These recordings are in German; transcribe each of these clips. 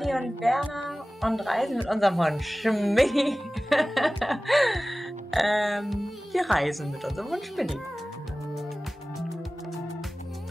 Melli und Berner und reisen mit unserem Hund Schmidti. ähm, wir reisen mit unserem Hund Schmidti.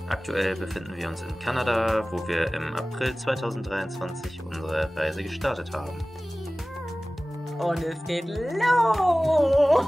Aktuell befinden wir uns in Kanada, wo wir im April 2023 unsere Reise gestartet haben. Und es geht los!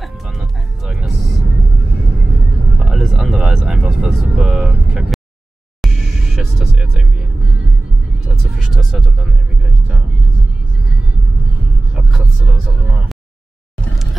Wir waren sozusagen das war alles andere als einfach, es war super kacke.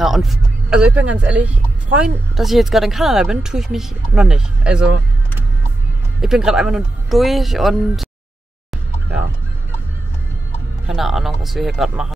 Ja, und also ich bin ganz ehrlich, freuen, dass ich jetzt gerade in Kanada bin, tue ich mich noch nicht. Also ich bin gerade einfach nur durch und ja, keine Ahnung, was wir hier gerade machen.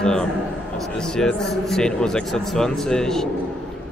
So, es ist jetzt 10.26 Uhr.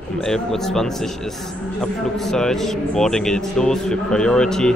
Um 11.20 Uhr ist Abflugzeit. Boarding geht jetzt los für Priority.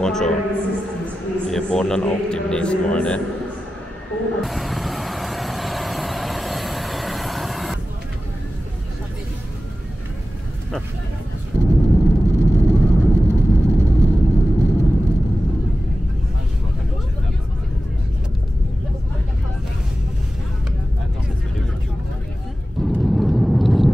Und so. Wir boarden dann auch demnächst mal, ne?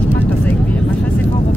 Ich mag das irgendwie immer. Ich weiß nicht warum.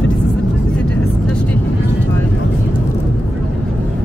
Für dieses improvisierte Essen, das stehe ich irgendwie total.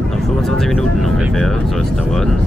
Noch 25 Minuten ungefähr soll es dauern,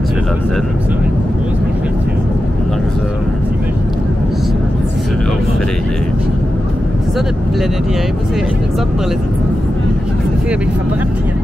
bis wir landen. Langsam sind wir auch fertig. ey. Die Sonne blendet hier, ich muss hier echt mit Sonnenbrille sitzen. Ich habe das Gefühl, ich bin verbrannt hier.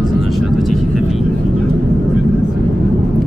Die Sonne scheint richtig heavy.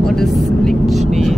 Und es liegt Schnee.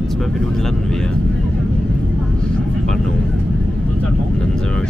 In 12 Minuten landen wir. Spannung. Und dann sind wir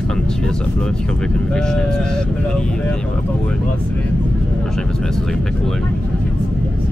abläuft. Ich hoffe, wir können wirklich schnell zu irgendwo abholen. Wahrscheinlich müssen wir erst unser Gepäck holen.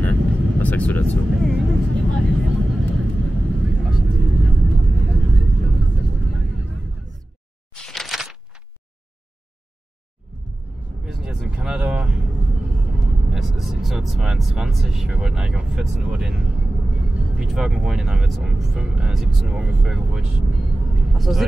Ne? Was sagst du dazu?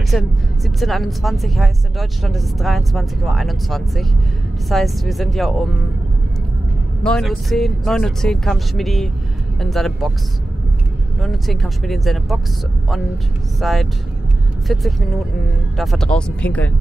17, 1721 heißt in Deutschland ist es 23.21 Uhr. Das heißt, wir sind ja um 9.10 Uhr, Sechs- 9.10 Uhr sechs Uhr. kam Schmidti in seine Box. 9.10 Uhr kam Schmidti in seine Box und seit 40 Minuten darf er draußen pinkeln.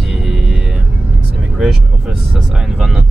Die, das Immigration Office, das Einwandern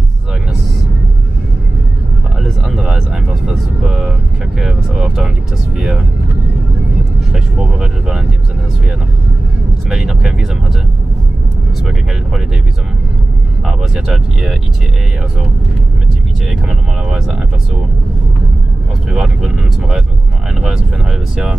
halbes Jahr.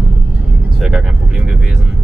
Das wäre gar kein Problem gewesen.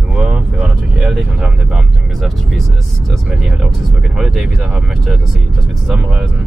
Nur, wir waren natürlich ehrlich und haben der Beamtin gesagt, wie es ist, dass Melly halt auch dieses Working Holiday Visa haben möchte, dass, sie, dass wir zusammenreisen.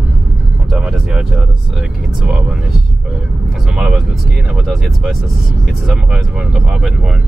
Und da meinte sie halt, ja, das äh, geht so aber nicht. Weil, also normalerweise würde es gehen, aber da sie jetzt weiß, dass wir zusammenreisen wollen und auch arbeiten wollen,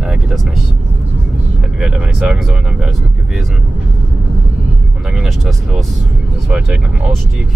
äh, geht das nicht. Hätten wir halt einfach nicht sagen sollen, dann wäre alles gut gewesen. Und dann ging der Stress los. Das war halt direkt nach dem Ausstieg.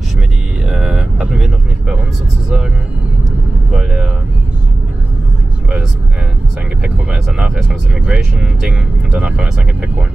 Schmidti äh, hatten wir noch nicht bei uns sozusagen, weil er weil das, äh, sein Gepäck holt man erst danach, erstmal das Immigration-Ding und danach kann man sein Gepäck holen.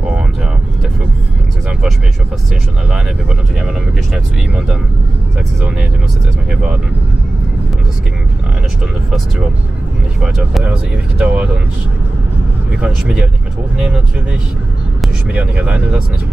Und ja, der Flug insgesamt war schon fast 10 Stunden alleine. Wir wollten natürlich einmal noch möglichst schnell zu ihm und dann sagt sie so, nee, du musst jetzt erstmal hier warten. Und das ging eine Stunde fast überhaupt nicht weiter. Hat also ewig gedauert und wir konnten Schmidti halt nicht mit hochnehmen natürlich. Ich Schmidti auch nicht alleine lassen. Ich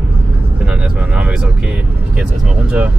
bin dann erstmal, dann haben wir gesagt, okay, ich gehe jetzt erstmal runter,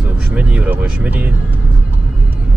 suche Schmidti oder hol Schmidti.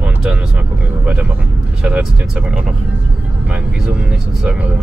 Und dann müssen wir gucken, wie wir weitermachen. Ich hatte halt zu dem Zeitpunkt auch noch mein Visum nicht sozusagen. Oder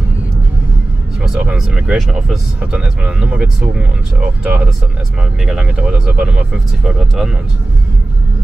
ich musste auch ins Immigration Office, habe dann erstmal eine Nummer gezogen und auch da hat es dann erstmal mega lange gedauert. Also war Nummer 50 war gerade dran und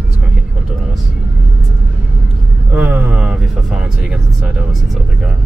jetzt komme ich hier nicht runter oder was. Ah, wir verfahren uns hier die ganze Zeit, aber ist jetzt auch egal.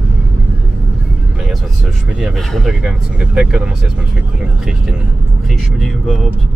Bin ich erstmal zu Schmidti, dann bin ich runtergegangen zum Gepäck, dann muss ich erstmal natürlich gucken, kriege ich den, ich Schmidti überhaupt?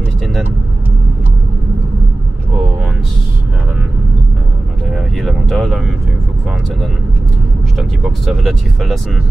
finde ich den dann. Hier lang mit dem Flugwahnsinn. Dann stand die Box da relativ verlassen.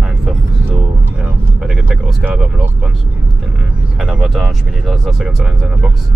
Einfach so ja, bei der Gepäckausgabe am Laufband. Hinten keiner war da, Schmiedi saß da ganz allein in seiner Box.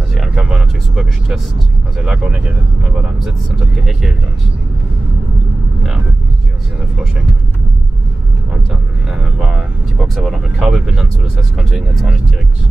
Als ich ankam, war er natürlich super gestresst. Also er lag auch nicht, man war da am Sitz und hat gehechelt und ja, wie man sich das vorstellen kann. Und dann äh, war die Box aber noch mit Kabelbindern zu, das heißt, ich konnte ihn jetzt auch nicht direkt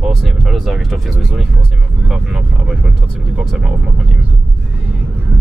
rausnehmen und Hallo sagen. Ich durfte ihn sowieso nicht rausnehmen am Flughafen noch, aber ich wollte trotzdem die Box einmal aufmachen und ihm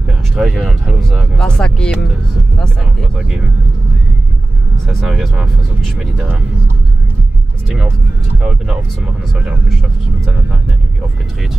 ja, streicheln und Hallo sagen. Wasser Und geben. Das, Wasser genau, geben. Wasser geben. Das heißt, dann habe ich erstmal versucht, Schmidti da das Ding auf, die Kabelbinder aufzumachen. Das habe ich dann auch geschafft. Mit seiner Leine irgendwie aufgedreht.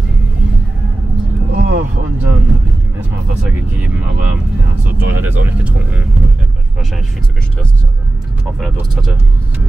Oh, und dann habe ich ihm erstmal Wasser gegeben, aber ja, so doll hat er es auch nicht getrunken. War wahrscheinlich viel zu gestresst. Also, auch wenn er Durst hatte.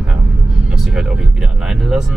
Ja, musste ich halt auch ihn wieder alleine lassen.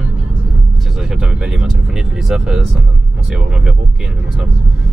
Beziehungsweise ich habe dann mit Melly mal telefoniert, wie die Sache ist. Und dann muss ich aber auch mal wieder hochgehen. Wir mussten noch,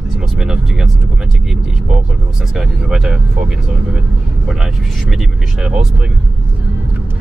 sie mussten mir noch die ganzen Dokumente geben, die ich brauche. Und wir wussten jetzt gar nicht, wie wir weiter vorgehen sollen. Wir wollten eigentlich Schmidti möglichst schnell rausbringen.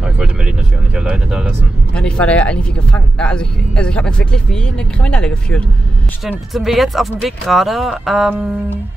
Aber ich wollte Melly natürlich auch nicht alleine da lassen. Ja, und ich war da ja eigentlich wie gefangen. Ne? Also ich, also ich habe mich wirklich wie eine Kriminelle gefühlt. Stimmt, sind wir jetzt auf dem Weg gerade ähm,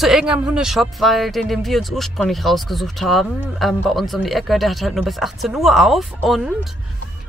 zu irgendeinem Hundeshop, weil den, den wir uns ursprünglich rausgesucht haben, ähm, bei uns um die Ecke, der hat halt nur bis 18 Uhr auf und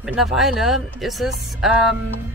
mittlerweile ist es ähm,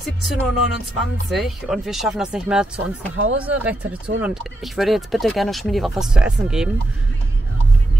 17.29 Uhr und wir schaffen das nicht mehr zu uns nach Hause, rechtzeitig zu und ich würde jetzt bitte gerne Schmidi auch was zu essen geben.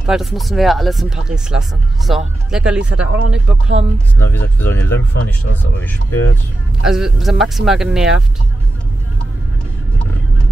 Weil das mussten wir ja alles in Paris lassen. So, Leckerlis hat er auch noch nicht bekommen. Das Navi sagt, wir sollen hier langfahren. Die Straße ist aber gesperrt. Also wir sind maximal genervt.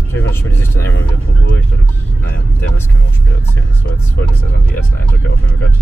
Hoffe, dass Schmidti sich dann irgendwann wieder beruhigt und naja, der Rest kann man auch später erzählen. Das war jetzt, wollten jetzt erstmal die ersten Eindrücke aufnehmen, wir gerade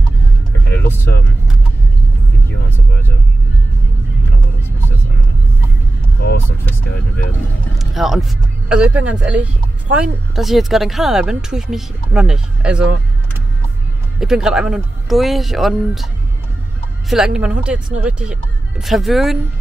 keine Lust haben. Video und so weiter. Aber das muss jetzt einmal raus und festgehalten werden. Ja, und also ich bin ganz ehrlich, freuen, dass ich jetzt gerade in Kanada bin, tue ich mich noch nicht. Also ich bin gerade einfach nur durch und ich will eigentlich meinen Hund jetzt nur richtig verwöhnen.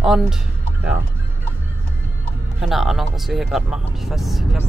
Und ja, keine Ahnung, was wir hier gerade machen. Ich weiß, ich glaube,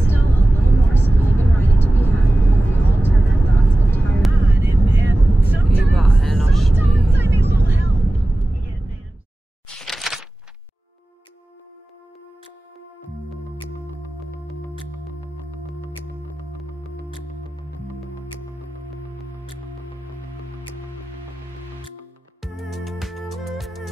Still a little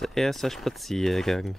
Unser erster Spaziergang.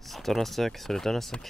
Es ist Donnerstag, ist heute Donnerstag,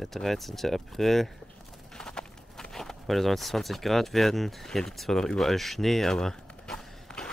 der 13. April. Heute sollen es 20 Grad werden. Hier liegt zwar noch überall Schnee, aber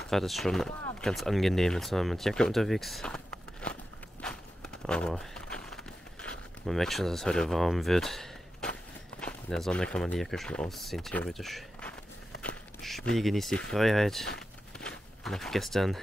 gerade ist schon ganz angenehm. Jetzt sind wir mit Jacke unterwegs. Aber man merkt schon, dass es heute warm wird. In der Sonne kann man die Jacke schon ausziehen, theoretisch. Schmiedi genießt die Freiheit. Nach gestern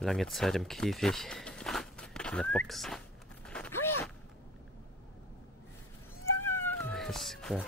lange Zeit im Käfig in der Box. Super.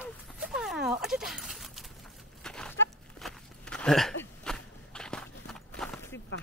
Super.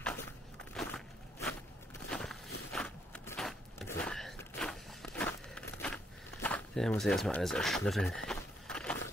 Der muss ja erstmal alles erschnüffeln.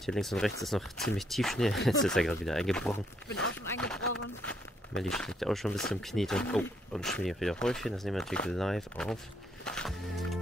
Hier links und rechts ist noch ziemlich tief Schnee. Jetzt ist er gerade wieder eingebrochen. Ich bin auch. Melli steckt auch schon bis zum Knie. Oh, und auch wieder Häufchen. Das nehmen wir natürlich live auf.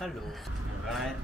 Hallo. Rein.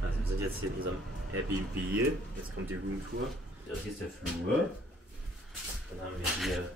Also wir sind jetzt hier in unserem Airbnb. Jetzt kommt die Roomtour. Das hier ist der Flur. Dann haben wir hier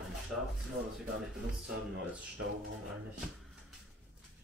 ein Schlafzimmer, das wir gar nicht benutzt haben, nur als Stauraum eigentlich.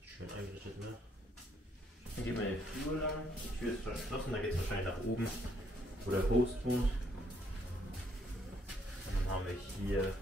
Schön eingerichtet, ne? Dann gehen wir den Flur lang. Die Tür ist verschlossen, da geht es wahrscheinlich nach oben. wo der Host wohnt. Und dann haben wir hier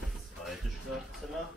das zweite Schlafzimmer.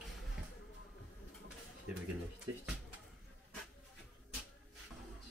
Hier begenächtigt.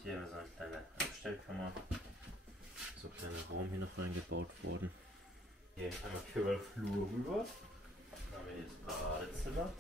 Hier haben wir so eine kleine Abstellkammer. So ein kleiner Raum hier noch reingebaut worden. Hier einmal quer Flur rüber. Dann haben wir hier das Badezimmer.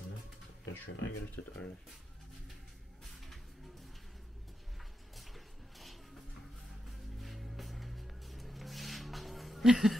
Ja, ganz schön eingerichtet eigentlich.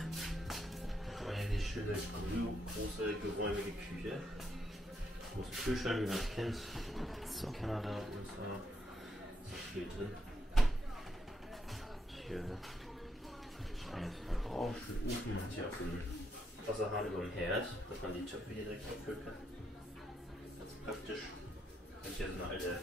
große geräumige Küche. Große Kühlschrank, wie man es kennt. So. Kanada, USA. Ist auch viel drin. Hier ein für den Ofen. Hat hier auch so einen Wasserhahn über dem Herd, dass man die Töpfe hier direkt auffüllen kann. Ganz praktisch. Und hier so eine alte,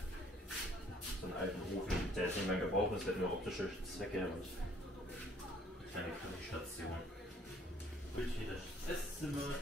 so einen alten Ofen, der jetzt nicht mehr gebraucht ist, der hat nur optische Zwecke und eine kleine Kaffeestation. Und hier das Esszimmer.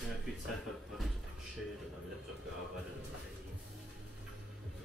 Ja, viel Zeit verbracht, Schild und am Laptop gearbeitet und am Handy.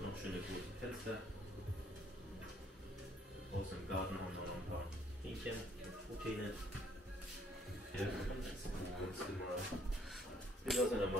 Noch schöne große Fenster. Draußen im Garten haben wir noch ein paar Hähnchen Truthähne. Hier kommt das Wohnzimmer. Wir sind am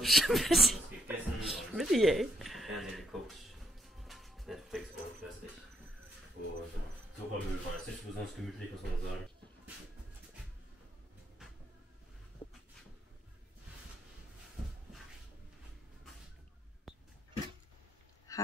gegessen und Mit ey. Fernsehen geguckt. Netflix und was weiß ich. Und ja, Sofamöbel war jetzt nicht besonders gemütlich, muss man sagen.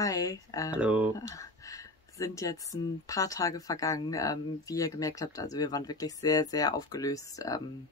Hi. ähm, Hallo. sind jetzt ein paar Tage vergangen. Ähm, wie ihr gemerkt habt, also wir waren wirklich sehr, sehr aufgelöst ähm,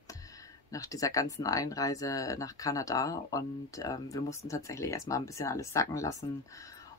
nach dieser ganzen Einreise nach Kanada und wir mussten tatsächlich erstmal ein bisschen alles sacken lassen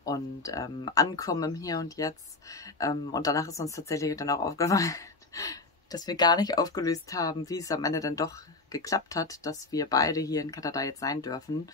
und ankommen im Hier und Jetzt. Und danach ist uns tatsächlich dann auch aufgefallen, dass wir gar nicht aufgelöst haben, wie es am Ende dann doch geklappt hat, dass wir beide hier in Kanada jetzt sein dürfen.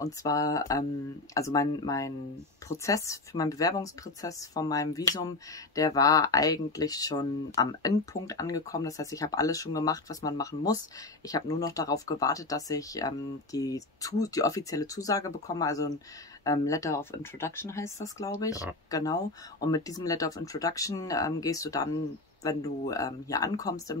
Und zwar, ähm, also mein, mein Prozess, für meinen Bewerbungsprozess von meinem Visum, der war eigentlich schon am Endpunkt angekommen. Das heißt, ich habe alles schon gemacht, was man machen muss. Ich habe nur noch darauf gewartet, dass ich ähm, die, zu, die offizielle Zusage bekomme, also ein ähm, Letter of Introduction heißt das, glaube ich. Ja. Genau. Und mit diesem Letter of Introduction ähm, gehst du dann wenn du ähm, hier ankommst im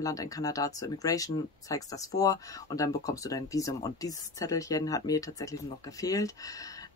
Land in Kanada zur Immigration, zeigst das vor und dann bekommst du dein Visum. Und dieses Zettelchen hat mir tatsächlich noch gefehlt.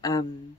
Ähm,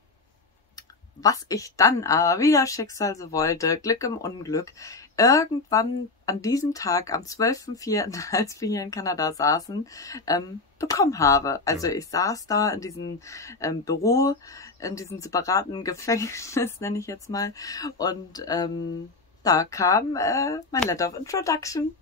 was ich dann aber wieder Schicksal so wollte, Glück im Unglück, irgendwann an diesem Tag, am 12.04., als wir hier in Kanada saßen, ähm, bekommen habe. Also ich saß da in diesem ähm, Büro, in diesem separaten Gefängnis, nenne ich jetzt mal, und ähm, da kam äh, mein Letter of Introduction.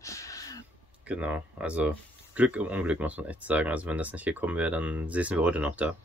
Genau, also Glück im Unglück muss man echt sagen. Also wenn das nicht gekommen wäre, dann säßen wir heute noch da.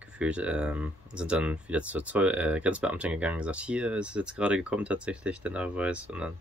Gefühlt ähm, sind dann wieder zur Zoll äh, Grenzbeamtin gegangen und gesagt, hier ist jetzt gerade gekommen tatsächlich der Nachweis und dann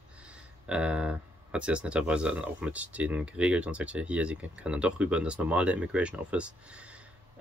äh, hat sie das netterweise dann auch mit denen geregelt und sagte, hier, sie kann dann doch rüber in das normale Immigration Office.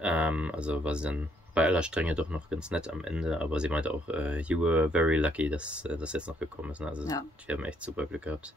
Ähm, also war sie dann bei aller Strenge doch noch ganz nett am Ende, aber sie meinte auch, äh, you were very lucky, dass äh, das jetzt noch gekommen ist. Ne? Also Ja. wir haben echt super Glück gehabt.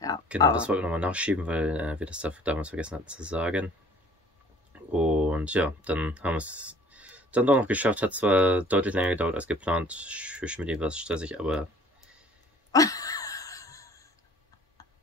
Ja, Genau, aber- das wollten wir nochmal nachschieben, weil äh, wir das da damals vergessen hatten zu sagen. Und ja, dann haben wir es dann doch noch geschafft. Hat zwar deutlich länger gedauert als geplant. Für Schmidt war es stressig, aber.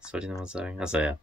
Was wollte ich nochmal sagen? Achso, ja.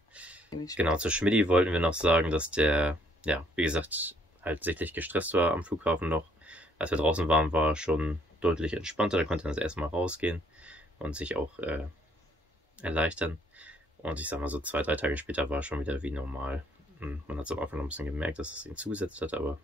Genau, zu Schmidt wollten wir noch sagen, dass der, ja, wie gesagt, halt sichtlich gestresst war am Flughafen noch. Als wir draußen waren, war er schon deutlich entspannter. Da konnte er das erstmal rausgehen und sich auch äh, erleichtern. Und ich sag mal so, zwei, drei Tage später war er schon wieder wie normal. Hm, Man hat es am Anfang noch ein bisschen gemerkt, dass es ihn zugesetzt hat, aber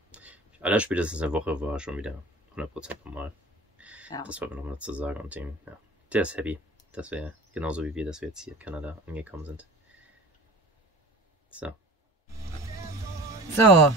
allerspätestens eine Woche war er schon wieder 100% normal. Ja. Das wollten wir nochmal dazu sagen. Und dem, ja, der ist happy, dass wir, genauso wie wir, dass wir jetzt hier in Kanada angekommen sind. So. So,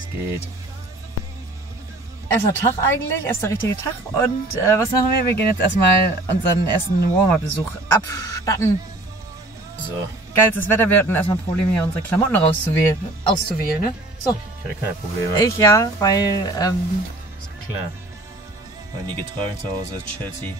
Es geht. erster Tag eigentlich, erster richtige Tag. Und äh, was machen wir? Wir gehen jetzt erstmal unseren ersten Warm-Up-Besuch abstatten. So, Geilstes Wetter, wir hatten erstmal Probleme, hier unsere Klamotten rauszuwählen, auszuwählen. Ne? So, ich hatte keine Probleme. ich ja, weil ähm, Ist klar. War nie getragen zu Hause, Chelsea.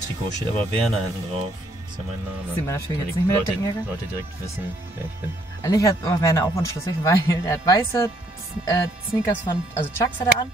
Trikot steht aber Werner hinten drauf. Ist ja mein Name. Sieht man natürlich Weil jetzt nicht mehr, Leute. Leute direkt wissen, wer ich bin. Eigentlich hat Werner auch unschlüssig, weil er hat weiße äh, Sneakers von, also Chucks hat er an,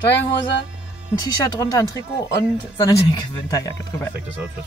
Jogginghose ein T-Shirt drunter, ein Trikot und so eine dicke Winterjacke drüber. Perfektes Outfit.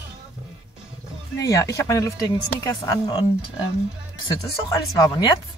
Naja, ich habe meine luftigen Sneakers an und ähm, bis jetzt ist auch alles warm. Und jetzt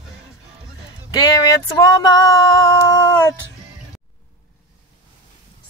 gehen wir jetzt Walmart!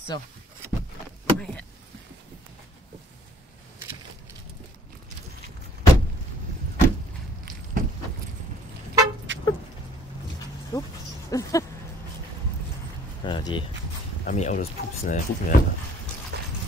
So. Ja, die Ami-Autos pupsen, äh, hupen ja immer.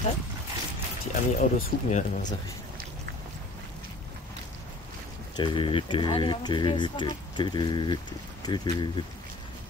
Hä? Die Ami-Autos hupen ja immer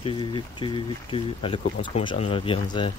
dü, dü. Alle gucken uns komisch an, weil wir unsere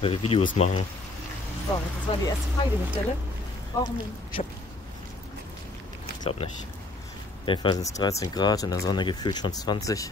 wir Videos machen. So, das war die erste Frage, die ich stelle. Brauchen wir einen Chip? Ich glaube nicht. Jedenfalls sind es 13 Grad, in der Sonne gefühlt schon 20.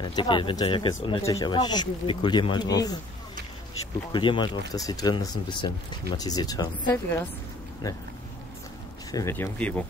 Eine dicke Aber was Winterjacke ist unnötig, aber ich spekuliere mal drauf. Ich spekuliere mal drauf, dass sie drin das ein bisschen thematisiert haben. Gefällt dir das? Ich filme die Umgebung.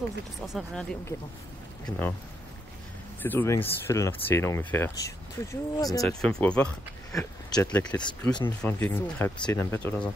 So sieht das aus, wenn die Umgebung. Genau. Es ist übrigens Viertel nach 10 ungefähr. Wir sind seit 5 Uhr wach. Jetlag lässt grüßen, waren gegen So. halb 10 im Bett oder so.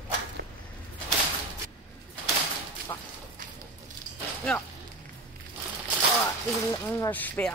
Ja. Oh, das ist immer schwer.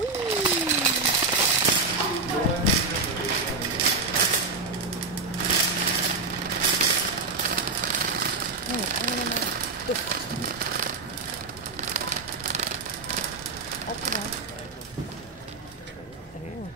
Oh,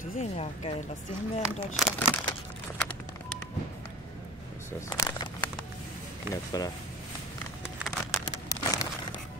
die sehen ja geil aus. Die haben wir ja in Deutschland. Was ist das? Kinderquader.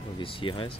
Und wie es hier heißt?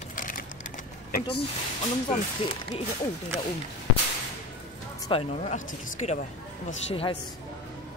Und, um, und umsonst. Wie, wie, oh, der da oben. 2,89, das geht aber. Und was steht heißt?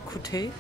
Coté?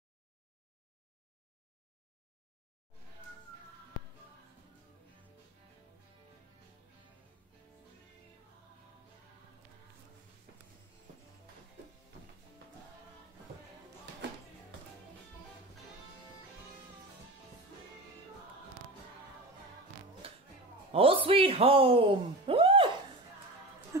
Sweet home! Uh.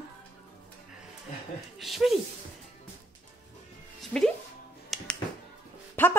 Schmidti! Schmidti? Papa!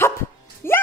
Hopp! Ja!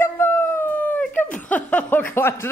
Good boy! Good boy! Oh Gott!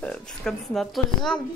Das ist ganz nah dran.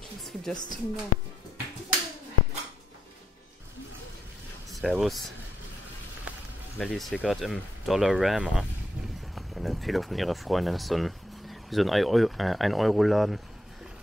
Ich muss wie das tun. Servus. Melly ist hier gerade im Dollarama. Eine Empfehlung von ihrer Freundin ist so ein, wie so ein 1-Euro-Laden.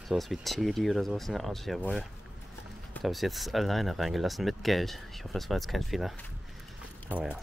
Sowas wie Teddy oder sowas in der Art. Jawohl. Da habe ich es jetzt alleine reingelassen mit Geld. Ich hoffe, das war jetzt kein Fehler. Aber ja.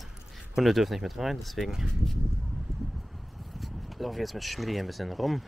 Hunde dürfen nicht mit rein, deswegen laufe ich jetzt mit Schmidti hier ein bisschen rum.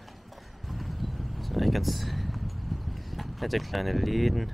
Das sind eigentlich ganz nette kleine Läden.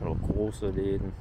Oder große Läden.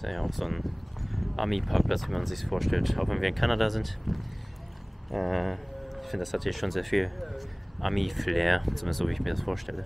Ist ja auch so ein Ami-Parkplatz, wie man sich vorstellt. Auch wenn wir in Kanada sind. Äh, ich finde, das hat hier schon sehr viel Ami-Flair, zumindest so wie ich mir das vorstelle.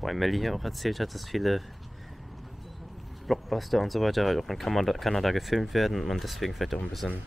Wobei Melly hier auch erzählt hat, dass viele Blockbuster und so weiter halt auch in Kanada, Kanada gefilmt werden und man deswegen vielleicht auch ein bisschen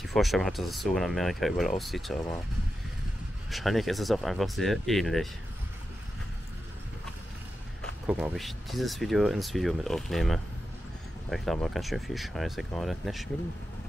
die Vorstellung hat, dass es so in Amerika überall aussieht, aber wahrscheinlich ist es auch einfach sehr ähnlich. Gucken, ob ich dieses Video ins Video mit aufnehme. Weil ich laber ganz schön viel Scheiße gerade. Ne, Schmidti?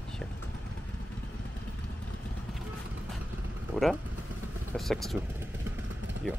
Hier. Oder? Was sagst du? Ja.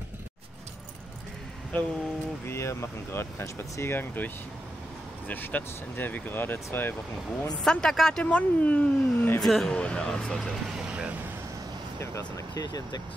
Hallo, wir machen gerade einen kleinen Spaziergang durch diese Stadt, in der wir gerade zwei Wochen wohnen. Santa Irgendwie Gatemonte! so eine Art sollte das gesprochen werden. Hier haben wir gerade so eine Kirche entdeckt.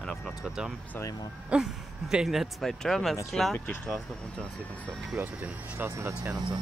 Eine auf Notre Dame, sag ich mal. Wegen der zwei Türme, ist klar. Blick die Straße runter. Das sieht so cool aus mit den Straßenlaternen und so.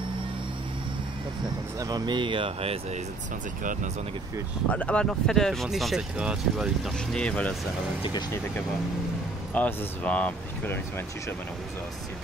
Es ist einfach mega heiß, ey. Hier sind 20 Grad in der Sonne gefühlt. Aber noch fette 25 Schneeschicht. Grad, überall liegt noch Schnee, weil das einfach eine dicke Schneedecke war. Aber es ist warm. Ich will doch nicht so mein T-Shirt, meine Hose ausziehen.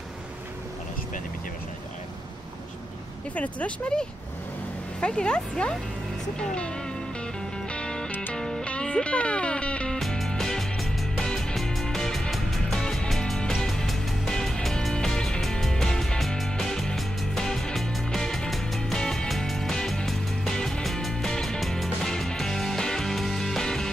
Anders sperren die mich hier Wie findest du das, Schmidti? Gefällt dir das? Ja? Super. Super.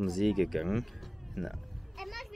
Zum See gegangen. Na,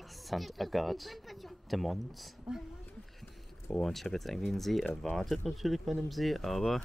St. Agathe de Mons. Und ich habe jetzt irgendwie einen See erwartet, natürlich bei einem See, aber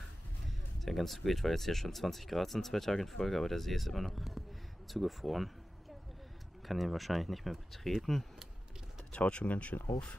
ist ja ganz weird, weil jetzt hier schon 20 Grad sind, zwei Tage in Folge, aber der See ist immer noch zugefroren. Kann ihn wahrscheinlich nicht mehr betreten. Der taut schon ganz schön auf.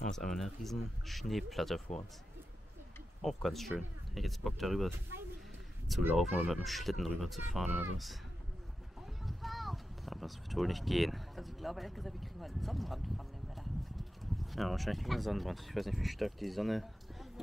Da ist einmal eine riesen Schneeplatte vor uns. Auch ganz schön. Hätte ich jetzt Bock darüber zu laufen oder mit dem Schlitten rüber zu fahren oder sowas. Aber es wird wohl nicht gehen. Also ich glaube ehrlich gesagt, wir kriegen heute einen Sonnenbrand von dem Wetter. Ja, wahrscheinlich kriegen wir Sonnenbrand. Ich weiß nicht, wie stark die Sonne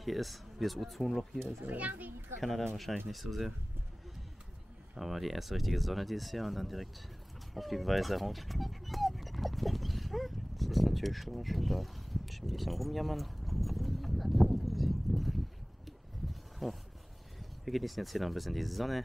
hier ist, wie das Ozonloch hier ist. Äh, Kanada wahrscheinlich nicht so sehr. Aber die erste richtige Sonne dieses Jahr und dann direkt auf die weiße Haut. Das ist natürlich schon mal schön da. Schon ein bisschen rumjammern. Oh. Wir genießen jetzt hier noch ein bisschen die Sonne.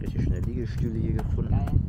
Richtig schöne Liegestühle hier gefunden.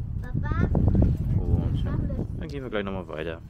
Und dann gehen wir gleich nochmal weiter.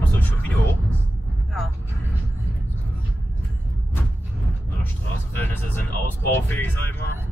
Achso, schon Video. Ja. Also Straßenverhältnisse sind ausbaufähig, sag ich mal.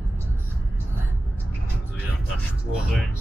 Also hier ein paar Spuren.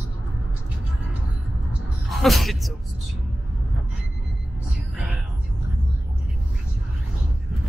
Geht so. Ja, ja.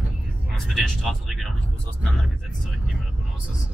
Wir haben uns mit den Straßenregeln noch nicht groß auseinandergesetzt, aber ich nehme aus, dass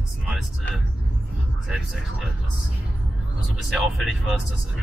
das meiste selbst erklärt ist. Was so bisher auffällig war, ist, dass in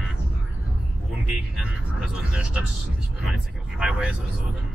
Wohngegenden oder so in der Stadt, ich wenn man jetzt nicht auf dem Highway ist oder so, dann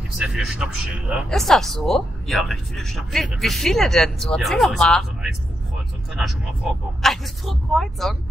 gibt es sehr viele Stoppschilder. Ist das so? Ja, recht viele Stoppschilder. Wie, wie viele denn so? Erzähl ja, doch mal. So eins pro Kreuzung kann da schon mal vorkommen. Eins pro Kreuzung.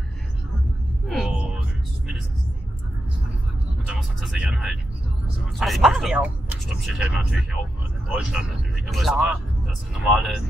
Und mindestens. Und da muss man tatsächlich anhalten. Also Das machen die auch. Und Stoppschild hält man natürlich auch in Deutschland natürlich. Aber Klar. Das ist eine normale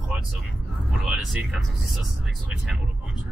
Kreuzung, wo du alles sehen kannst und siehst, dass links und rechts kein Auto kommt.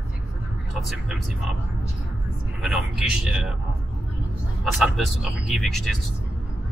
Trotzdem bremst immer ab. Und wenn du auf dem Geh äh, Passant bist und auf dem Gehweg stehst,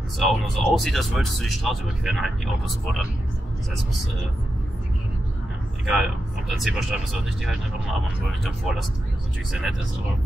es auch nur so aussieht, als wolltest du die Straße überqueren, halten die Autos sofort an. Das heißt, muss, äh, ja, egal, ob da ein Zebrastreifen ist oder nicht, die halten einfach mal ab und wollen dich dann vorlassen. Was natürlich sehr nett ist, aber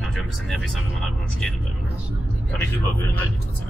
kann natürlich ein bisschen nervig sein, wenn man einfach nur steht und nur gar nicht rüber will, dann halten die trotzdem.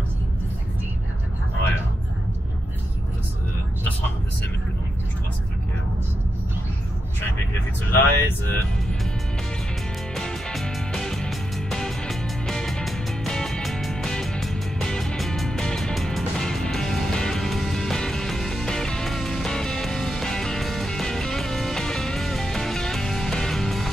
Aber ja, das, wir ein bisschen mitgenommen vom Straßenverkehr. Bin ich wieder viel zu leise.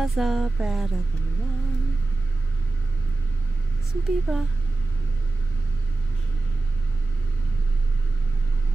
was better than one some people.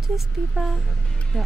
Just people. Yeah.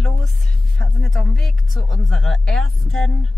Los. Wir sind jetzt auf dem Weg zu unserer ersten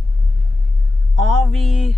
RV-Suchtour.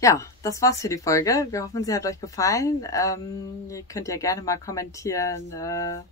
Ja, das war's für die Folge. Wir hoffen, sie hat euch gefallen. Ähm, ihr könnt ja gerne mal kommentieren, äh,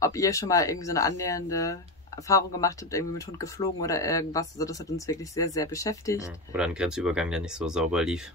ob ihr schon mal irgendwie so eine annähernde Erfahrung gemacht habt, irgendwie mit Hund geflogen oder irgendwas. Also das hat uns wirklich sehr, sehr beschäftigt. Oder ein Grenzübergang, der nicht so sauber lief.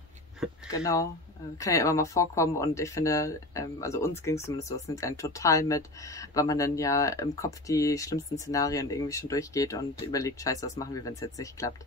Genau, kann ja immer mal vorkommen und ich finde, ähm, also uns ging es zumindest so, es nimmt einen total mit, weil man dann ja im Kopf die schlimmsten Szenarien irgendwie schon durchgeht und überlegt, scheiße, was machen wir, wenn es jetzt nicht klappt.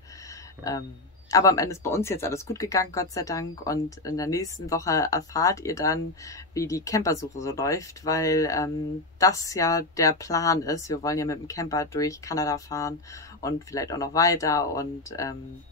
Ähm, aber am Ende ist bei uns jetzt alles gut gegangen, Gott sei Dank. Und in der nächsten Woche erfahrt ihr dann, wie die Campersuche so läuft, weil ähm, das ja der Plan ist. Wir wollen ja mit dem Camper durch Kanada fahren und vielleicht auch noch weiter und ähm,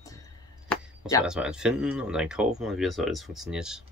Muss Ja. man erstmal entfinden und dann kaufen und wie das so alles funktioniert.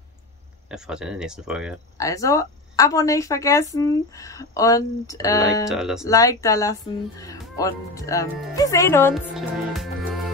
Erfahrt ihr in der nächsten Folge. Also, Abo nicht vergessen und äh, Like da lassen. Like da lassen. Und ähm, wir sehen uns. Tschüssi.